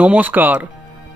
নমস্কার।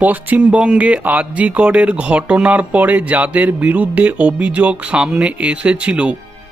পশ্চিমবঙ্গে আরজিকরের ঘটনার পরে যাদের বিরুদ্ধে অভিযোগ সামনে এসেছিল,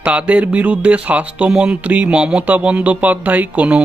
তাদের বিরুদ্ধে স্বাস্থ্যমন্ত্রী মমতা বন্দ্যোপাধ্যায় কোনো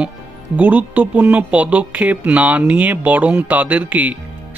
গুরুত্বপূর্ণ পদক্ষেপ না নিয়ে বরং তাদেরকে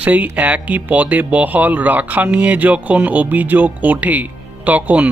সেই একই পদে বহাল রাখা নিয়ে যখন অভিযোগ ওঠে, তখন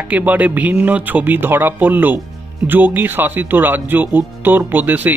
একেবারে ভিন্ন ছবি ধরা পড়ল। যোগী শাসিত রাজ্য উত্তরপ্রদেশে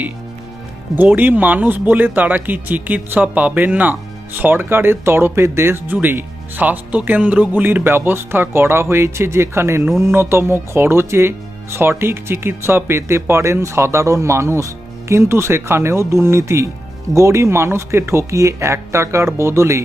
গরিব মানুষ বলে তারা কি চিকিৎসা পাবেন না? সরকারের তরফে দেশ জুড়ে স্বাস্থ্যকেন্দ্রগুলির ব্যবস্থা করা হয়েছে যেখানে ন্যূনতম খরচে সঠিক চিকিৎসা পেতে পারেন সাধারণ মানুষ, কিন্তু সেখানেও দুর্নীতি। গরিব মানুষকে ঠকিয়ে এক টাকার বদলে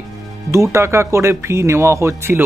দু টাকা করে ফি নেওয়া হচ্ছিল।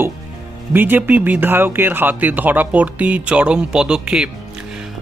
বিজেপি বিধায়কের হাতে ধরা পড়তেই চরম পদক্ষেপ।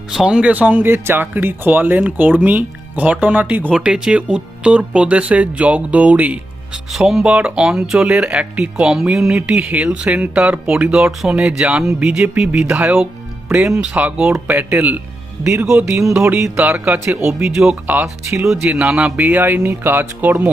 সঙ্গে সঙ্গে চাকরি খোয়ালেন কর্মী ঘটনাটি ঘটেছে উত্তরপ্রদেশের জগদৌড়ে, সোমবার অঞ্চলের একটি কমিউনিটি হেলথ সেন্টার পরিদর্শনে যান বিজেপি বিধায়ক প্রেম সাগর প্যাটেল। দীর্ঘদিন ধরেই তার কাছে অভিযোগ আসছিল যে নানা বেআইনি কাজকর্ম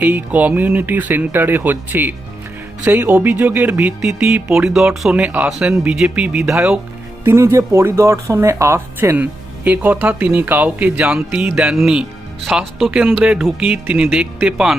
এই কমিউনিটি সেন্টারে হচ্ছে। সেই অভিযোগের ভিত্তিতেই পরিদর্শনে আসেন বিজেপি বিধায়ক। তিনি যে পরিদর্শনে আসছেন এ কথা তিনি কাউকে জানতেই দেননি। স্বাস্থ্যকেন্দ্রে ঢুকি তিনি দেখতে পান,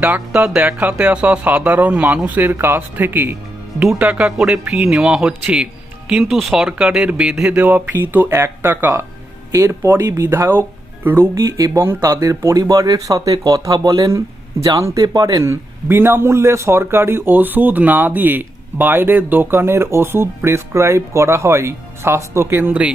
ডাক্তার দেখাতে আসা সাধারণ মানুষের কাছ থেকে দু টাকা করে ফি নেওয়া হচ্ছে, কিন্তু সরকারের বেঁধে দেওয়া ফি তো এক টাকা। এরপরই বিধায়ক, রোগী এবং তাদের পরিবারের সাথে কথা বলেন, জানতে পারেন, বিনামূল্যে সরকারি ওষুধ না দিয়ে বাইরের দোকানের ওষুধ প্রেসক্রাইব করা হয় স্বাস্থ্যকেন্দ্রে।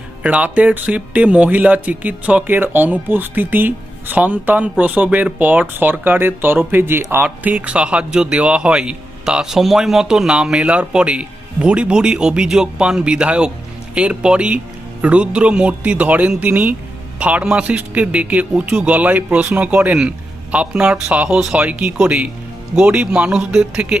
রাতের শিফটে মহিলা চিকিৎসকের অনুপস্থিতি, সন্তান প্রসবের পর সরকারের তরফে যে আর্থিক সাহায্য দেওয়া হয়, তা সময় মতো না মেলার পরে ভুড়ি ভুড়ি অভিযোগ পান বিধায়ক। এরপরই রুদ্রমূর্তি ধরেন তিনি, ফার্মাসিস্টকে ডেকে উঁচু গলায় প্রশ্ন করেন, আপনার সাহস হয় কি করে? গরিব মানুষদের থেকে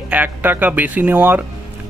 এক টাকা বেশি নেওয়ার।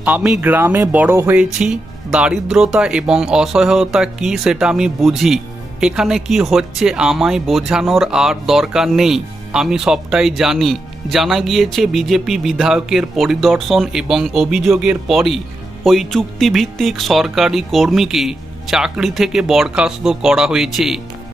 আমি গ্রামে বড় হয়েছি দারিদ্রতা এবং অসহায়তা কি সেটা আমি বুঝি। এখানে কি হচ্ছে আমায় বোঝানোর আর দরকার নেই, আমি সবটাই জানি। জানা গিয়েছে বিজেপি বিধায়কের পরিদর্শন এবং অভিযোগের পরই ওই চুক্তিভিত্তিক সরকারি কর্মীকে চাকরি থেকে বরখাস্ত করা হয়েছে।